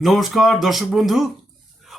নমস্কার, দর্শক বন্ধু।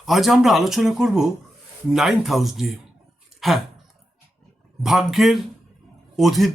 আজ আমরা আলোচনা করব নাইন্থ হাউস নিয়ে। হ্যাঁ ভাগ্যের অধি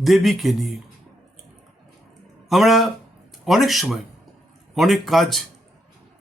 দেবীকে নিয়ে। আমরা অনেক সময় অনেক কাজ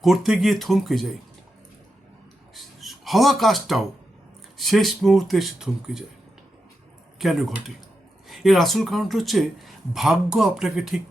করতে গিয়ে থমকে যাই। হওয়া কাজটাও শেষ মুহূর্তে এসে থমকে যায়। কেন ঘটে? এর আসল কারণটা হচ্ছে ভাগ্য আপনাকে ঠিক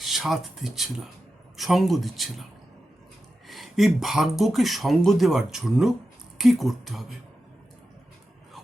সাথ দিচ্ছে না, সঙ্গ দিচ্ছে না। এই ভাগ্যকে সঙ্গ দেওয়ার জন্য কি করতে হবে?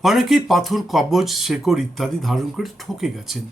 অনেকেই পাথর কবচ শেকড় ইত্যাদি ধারণ করে ঠকে গেছেন,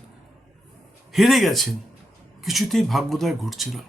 হেরে গেছেন, কিছুতেই ভাগ্যোদয় ঘটছে না।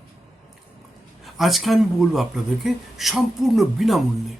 আজকে আমি বলব আপনাদেরকে সম্পূর্ণ বিনামূল্যে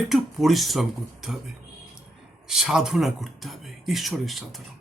একটু পরিশ্রম করতে হবে, সাধনা করতে হবে, ঈশ্বরের সাধনা।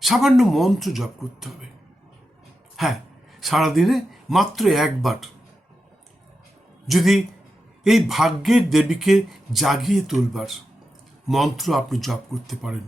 সামান্য মন্ত্র জপ করতে হবে। হ্যাঁ সারাদিনে মাত্র একবার যদি এই ভাগ্যের দেবীকে জাগিয়ে তুলবার মন্ত্র আপনি জপ করতে পারেন।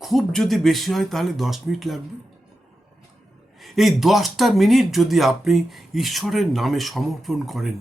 খুব যদি বেশি হয় তাহলে দশ মিনিট লাগবে। এই দশটা মিনিট যদি আপনি ঈশ্বরের নামে সমর্পণ করেন,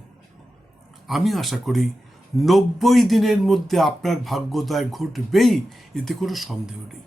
আমি আশা করি নব্বই দিনের মধ্যে আপনার ভাগ্যোদয় ঘটবেই, এতে কোনো সন্দেহ নেই।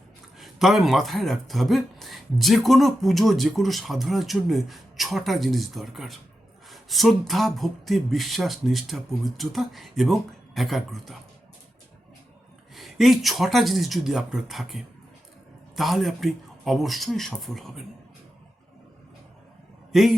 তবে মাথায় রাখতে হবে, যে কোনো পুজো, যে কোনো সাধনার জন্য ছটা জিনিস দরকার। শ্রদ্ধা, ভক্তি, বিশ্বাস, নিষ্ঠা, পবিত্রতা এবং একাগ্রতা। এই ছটা জিনিস যদি আপনার থাকে, তাহলে আপনি অবশ্যই সফল হবেন। এই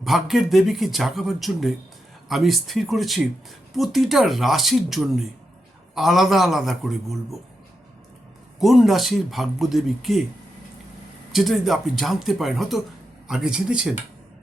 ভাগ্যের দেবীকে জাগাবার জন্যে আমি স্থির করেছি, প্রতিটা রাশির জন্যে আলাদা আলাদা করে বলব। কোন রাশির ভাগ্যদেবী কে, যেটা যদি আপনি জানতে পারেন, হয়তো আগে জেনেছেন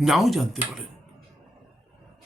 নাও জানতে পারেন।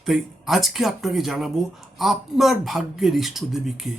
তাই আজকে আপনাকে জানাব আপনার ভাগ্যের ইষ্টদেবীকে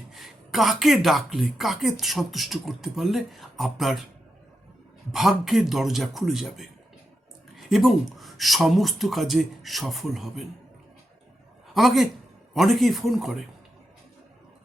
কাকে ডাকলে, কাকে সন্তুষ্ট করতে পারলে আপনার ভাগ্যের দরজা খুলে যাবে এবং সমস্ত কাজে সফল হবেন। আমাকে অনেকেই ফোন করে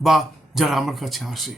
বা যারা আমার কাছে আসে,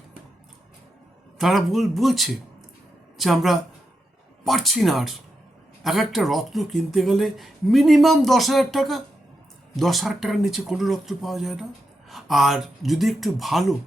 তারা বল, বলছে যে আমরা পারছি না আর এক একটা রত্ন কিনতে গেলে মিনিমাম দশ হাজার টাকা। দশ হাজার টাকার নিচে কোনো রত্ন পাওয়া যায় না। আর যদি একটু ভালো,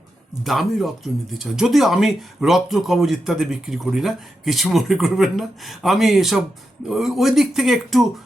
দামি রত্ন নিতে চাই যদিও আমি রত্ন কবজ ইত্যাদি বিক্রি করি না, কিছু মনে করবেন না। আমি এসব ওই- দিক থেকে একটু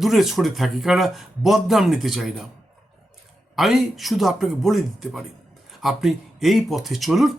দূরে সরে থাকি কারণ বদনাম নিতে চাই না। আমি শুধু আপনাকে বলে দিতে পারি, আপনি এই পথে চলুন,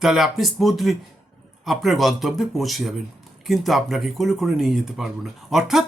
তাহলে আপনি স্মুথলি আপনার গন্তব্যে পৌঁছে যাবেন। কিন্তু আপনাকে কোলে করে নিয়ে যেতে পারব না। অর্থাৎ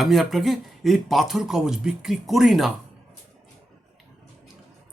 আমি আপনাকে এই পাথর কবচ বিক্রি করি না।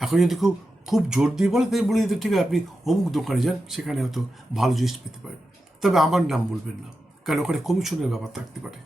এখন যদি খুব খুব জোর দিয়ে বলে, তাই বলে দিতে ঠিক আছে, আপনি অমুক দোকানে যান, সেখানে হয়তো ভালো জিনিস পেতে পারেন। তবে আমার নাম বলবেন না, কারণ ওখানে কমিশনের ব্যাপার থাকতে পারে।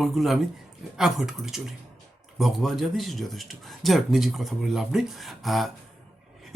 ওইগুলো আমি অ্যাভয়েড করে চলি। ভগবান যা দিয়েছে যথেষ্ট। যাই হোক, নিজের কথা বলে লাভ নেই।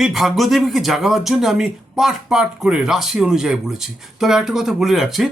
এই ভাগ্যদেবীকে জাগাবার জন্য আমি পাট পাট করে রাশি অনুযায়ী বলেছি। তবে একটা কথা বলে রাখছি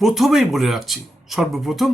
প্রথমেই বলে রাখছি, সর্বপ্রথম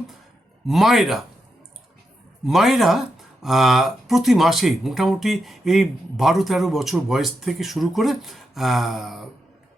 মায়েরা মায়েরা প্রতি মাসেই মোটামুটি এই বারো তেরো বছর বয়স থেকে শুরু করে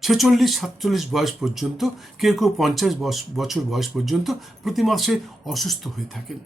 ছেচল্লিশ, সাতচল্লিশ বয়স পর্যন্ত, কেউ কেউ পঞ্চাশ বছর বয়স পর্যন্ত প্রতি মাসে অসুস্থ হয়ে থাকেন।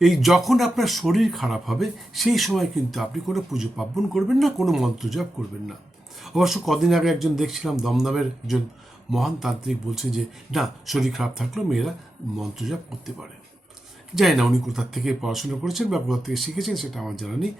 এই যখন আপনার শরীর খারাপ হবে, সেই সময় কিন্তু আপনি কোনো পুজো পার্বণ করবেন না, কোনো মন্ত্র জপ করবেন না। অবশ্য কদিন আগে একজন দেখছিলাম, দমদমের একজন মহান তান্ত্রিক বলছে যে, না, শরীর খারাপ থাকলেও মেয়েরা মন্ত্র জপ করতে পারে। জানি না উনি কোথার থেকে পড়াশোনা করেছেন বা কোথা থেকে শিখেছেন, সেটা আমার জানা নেই।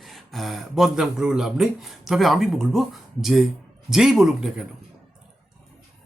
বদনাম করেও লাভ নেই। তবে আমি বলব যে, যেই বলুক না কেন,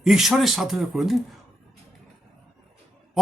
ঈশ্বরের সাধনা করে দিন।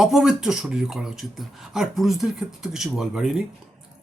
অপবিত্র শরীরে করা উচিত না। আর পুরুষদের ক্ষেত্রে তো কিছু বলবারই নেই।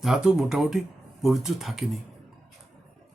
তারা তো মোটামুটি পবিত্র থাকেনি।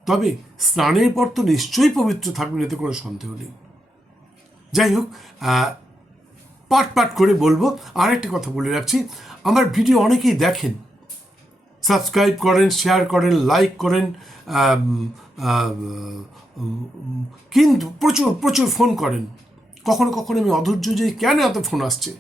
তবে স্নানের পর তো নিশ্চয়ই পবিত্র থাকবেন, এতে কোনো সন্দেহ নেই। যাই হোক পাট পাট করে বলব। আর আরেকটা কথা বলে রাখছি। আমার ভিডিও অনেকেই দেখেন। সাবস্ক্রাইব করেন, শেয়ার করেন, লাইক করেন কিন্তু প্রচুর প্রচুর ফোন করেন। কখনো কখনো আমি অধৈর্য যে কেন এত ফোন আসছে?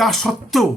তা সত্ত্বেও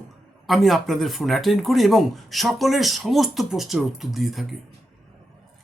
আমি আপনাদের ফোন অ্যাটেন্ড করি এবং সকলের সমস্ত প্রশ্নের উত্তর দিয়ে থাকি।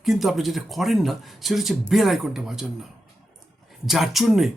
কিন্তু আপনি যেটা করেন না, সেটা হচ্ছে বেল আইকনটা বাজান না। যার জন্যে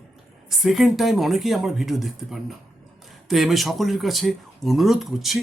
সেকেন্ড টাইম অনেকেই আমার ভিডিও দেখতে পান না। তাই আমি সকলের কাছে অনুরোধ করছি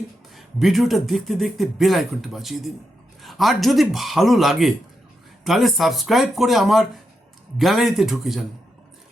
ভিডিওটা দেখতে দেখতে বেল আইকনটা বাজিয়ে দিন। আর যদি ভালো লাগে, তাহলে সাবস্ক্রাইব করে আমার গ্যালারিতে ঢুকে যান।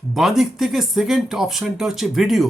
বাঁদিক থেকে সেকেন্ড অপশানটা হচ্ছে ভিডিও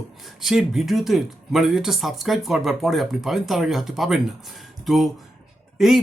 সেই ভিডিওতে মানে এটা সাবস্ক্রাইব করবার পরে আপনি পাবেন, তার আগে হয়তো পাবেন না। তো এই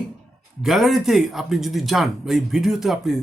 গ্যালারিতে আপনি যদি যান, এই ভিডিওতে আপনি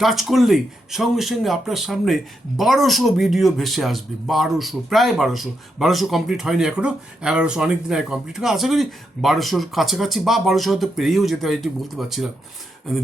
টাচ করলেই সঙ্গে সঙ্গে আপনার সামনে বারোশো ভিডিও ভেসে আসবে। বারোশো, প্রায় বারোশো। বারোশো কমপ্লিট হয়নি এখনও এগারোশো অনেক দিন আগে কমপ্লিট করে আশা করি বারোশোর কাছাকাছি বা বারোশো হয়তো পেরিয়েও যেতে হয় এটি বলতে পারছি না।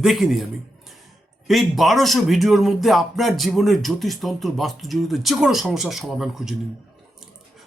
দেখিনি আমি। এই বারোশো ভিডিওর মধ্যে আপনার জীবনের জ্যোতিষতন্ত্র বাস্তুজনিত যে কোনো সমস্যার সমাধান খুঁজে নিন।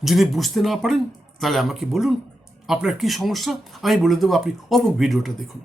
যদি বুঝতে না পারেন, তাহলে আমাকে বলুন, আপনার কি সমস্যা? আমি বলে দেবো, আপনি অমুক ভিডিওটা দেখুন।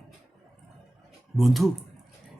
বন্ধু,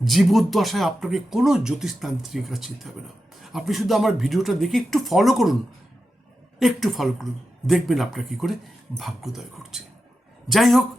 জীবদ্দশায় আপনাকে কোনো জ্যোতিষতান্ত্রিক কাছে যেতে হবে না। আপনি শুধু আমার ভিডিওটা দেখে একটু ফলো করুন। একটু ফলো করুন। দেখবেন আপনার কী করে ভাগ্যোদয় ঘটছে। যাই হোক,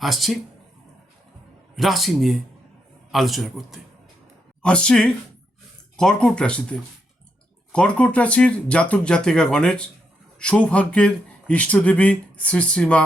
আসছি। রাশি নিয়ে আলোচনা করতে। আসছি কর্কট রাশিতে। কর্কট রাশির জাতক জাতিকাগণের সৌভাগ্যের ইষ্টদেবী শ্রী শ্রীমা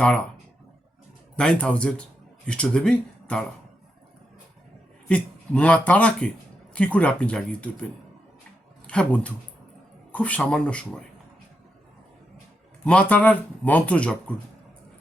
তারা নাইন থাউজেন্ড ইষ্টদেবী তারা। এই মা তারাকে কি করে আপনি জাগিয়ে তুলবেন? হ্যাঁ বন্ধু, খুব সামান্য সময়। মা তারার মন্ত্র জপ করুন।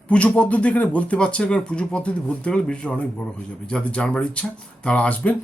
পুজো পদ্ধতি এখানে বলতে পারছি কারণ পুজো পদ্ধতি বলতে গেলে ভিডিওটা অনেক বড় হয়ে যাবে। যাদের জানবার ইচ্ছা, তারা আসবেন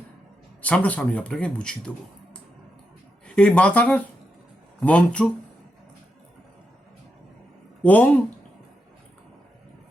সামনাসামনি আপনাকে বুঝিয়ে দেবো। এই মা তারার মন্ত্র, ওম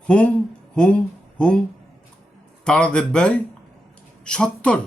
হুম হুম হুম তারা দেব্যায় সত্তর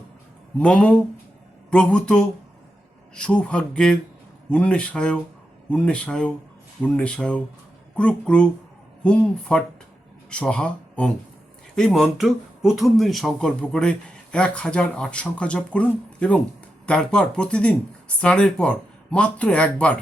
মম প্রভূত সৌভাগ্যের উন্নেশায় উন্নেশায় উন্নেশায় ক্রু ক্রু হুম ফট সহা ওং এই মন্ত্র প্রথম দিন সংকল্প করে এক হাজার আট সংখ্যা জপ করুন এবং তারপর প্রতিদিন স্নানের পর মাত্র একবার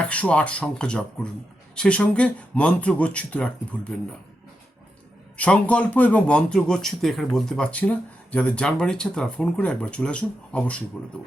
একশো আট সংখ্যা জপ করুন। সে সঙ্গে মন্ত্র গচ্ছিত রাখতে ভুলবেন না। সংকল্প এবং মন্ত্র গচ্ছিত এখানে বলতে পারছি না। যাদের জানবার ইচ্ছা তারা ফোন করে একবার চলে আসুন, অবশ্যই বলে দেবো।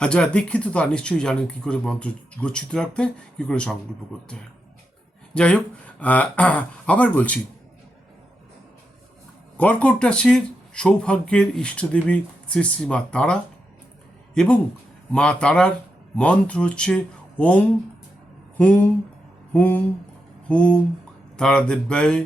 আর যারা দীক্ষিত, তারা নিশ্চয়ই জানেন কী করে মন্ত্র গচ্ছিত রাখতে, কী করে সংকল্প করতে হয়। যাই হোক আবার বলছি, কর্কট রাশির সৌভাগ্যের ইষ্টদেবী শ্রী শ্রী মা তারা এবং মা তারার মন্ত্র হচ্ছে ওং হুম হুম হুম তারা দেব্যায়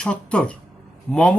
সত্তর। মম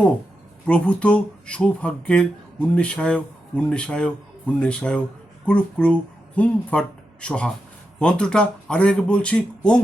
প্রভূত সৌভাগ্যের উন্নেশায় উন্নেশায় উন্নেশায় কুরু কুরু হুম ফট সহা। মন্ত্রটা আরও আগে বলছি, ওং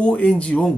ও এন জি ওং।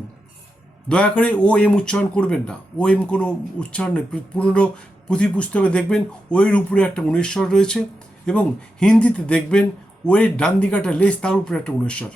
দয়া করে ও এম উচ্চারণ করবেন না। ও এম কোনো উচ্চারণ নেই, পুরনো পুঁথি পুস্তকে দেখবেন ওয়ের উপরে একটা উনেশ্বর রয়েছে এবং হিন্দিতে দেখবেন ওয়ের ডান দিকাটা লেস, তার উপরে একটা উনেশ্বর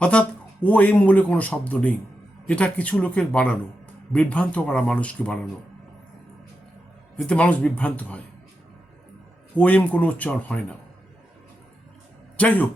অর্থাৎ ও এম বলে কোনো শব্দ নেই। এটা কিছু লোকের বানানো, বিভ্রান্ত করা মানুষকে বানানো। এতে মানুষ বিভ্রান্ত হয়। ও এম কোনো উচ্চারণ হয় না। যাই হোক,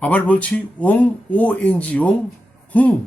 আবার বলছি, ওং, ও, এন, জি, ওং, হুম,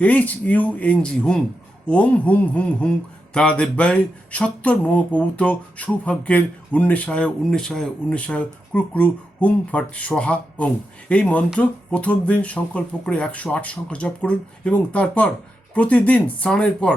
এইচ, ইউ, এন, জি, হুম, ওং, হুম হুম হুম তারা দেব্যায় সত্তর মোহপ্রভূত সৌভাগ্যের উন্নেশায় উন্নেশায় উন্নেশায় ক্রুক্রু, হুম ফট সহা ওং। এই মন্ত্র প্রথম দিন সংকল্প করে একশো আট সংখ্যা জপ করুন এবং তারপর প্রতিদিন স্নানের পর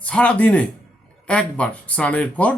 সারাদিনে একবার স্নানের পর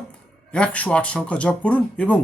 একশো আট সংখ্যা জপ করুন এবং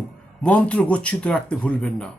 মন্ত্র গচ্ছিত রাখতে ভুলবেন না।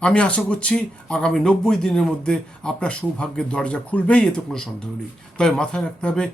আমি আশা করছি আগামী নব্বই দিনের মধ্যে আপনার সৌভাগ্যের দরজা খুলবেই, এতে কোনো সন্দেহ নেই। তবে মাথায় রাখতে হবে,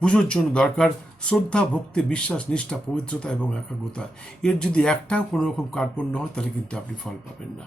পুজোর জন্য দরকার শ্রদ্ধা, ভক্তি, বিশ্বাস, নিষ্ঠা, পবিত্রতা এবং একাগ্রতা। এর যদি একটাও কোনো রকম কার্পণ্য হয়, তাহলে কিন্তু আপনি ফল পাবেন না।